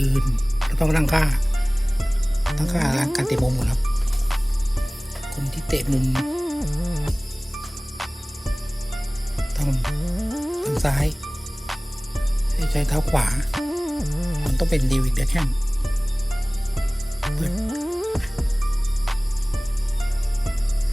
อื่นเราต้องตั้งค่า ตั้งค่าการเตะมุมก่อนครับ คนที่เตะมุมทางทางซ้าย ให้ใช้เท้าขวา มันต้องเป็นเดวิดเบคแฮมเปิด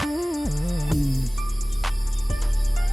อืม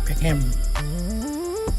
เบคแฮม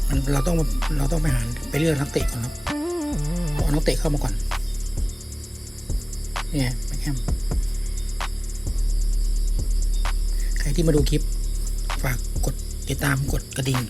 มันเราต้องเราต้องไปหาไปเลือกนักเตะก่อนครับ เอานักเตะเข้ามาก่อนเนี่ยแบคแฮมใครที่มาดูคลิป ฝากกดติดตามกดกระดิ่ง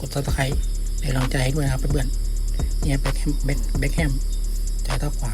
กดซับสไครต์ในกำลังใจให้ด้วยนะครับเพื่อนๆเนี่ยแบ็คแฮมแบ็คแบคแฮมใช้เท้าขวา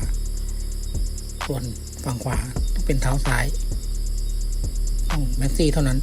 ส่วนฝั่งขวาต้องเป็นเท้าซ้ายต้องแมสซี่เท่านั้น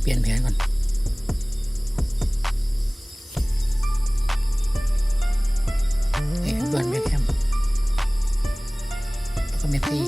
เปลี่ยนแผนก่อน ก็เมสซี่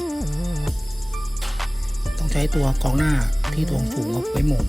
ต้องใช้ตัวกองหน้าที่ตัวสูงเอาไว้มุม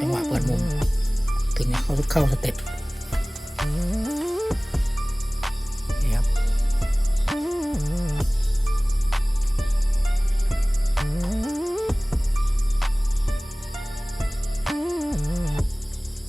จังหวะเปิดมุม ถึงจะเข้าเข้าสเต็ปนี่ครับ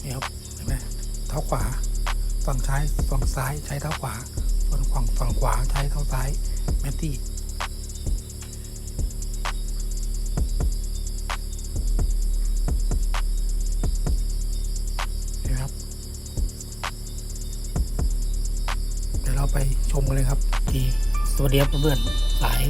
นี่ครับเห็นไหมเท้าขวาฝั่งซ้ายฝั่งซ้ายใช้เท้าขวา ฝั่งฝั่งขวาใช้เท้าซ้ายแมตตี้นะครับ เดี๋ยวเราไปชมกันเลยครับทีสวัสดีครับเพื่อนสาย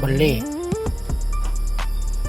บอลเล่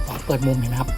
ขอเปิดมุมเห็นไหมครับ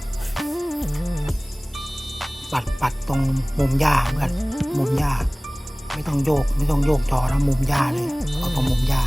ปัดปัดตรงมุมหญ้าเพื่อนมุมหญ้า ไม่ต้องโยก ไม่ต้องโยกจอนะมุมหญ้าเลยเอาตรงมุมหญ้า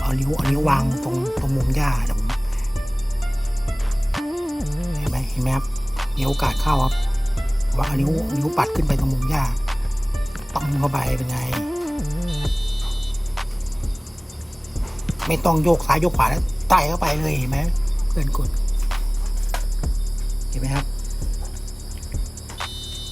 เอานิ้วเอานิ้ววางตรงตรงมุมหญ้าเดี๋ยวเห็นไหมเห็นไหมครับมีโอกาสเข้าครับว่าเอานิ้วนิ้วปัดขึ้นไปตรงมุมหญ้าต้องเข้าไปเป็นไง ไม่ต้องโยกซ้ายโยกขวาแล้วไต่เข้าไปเลยเห็นไหมเพื่อนกดเห็นไหมครับ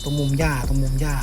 ตรงมุมหญ้าตรงมุมหญ้า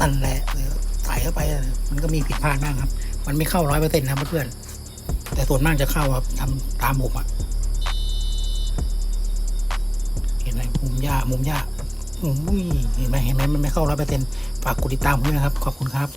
นั่นแหละใส่เข้าไปมันก็มีผิดพลาดบ้างครับ มันไม่เข้าร้อยเปอร์เซ็นต์นะเพื่อนแต่ส่วนมากจะเข้าครับทำตามผมอะเห็นไหมมุมหญ้ามุมหญ้าอุ้ยเห็นไหมเห็นไหมมันไม่เข้าร้อยเปอร์เซ็นต์ฝากกดติดตามด้วยนะครับ ขอบคุณครับ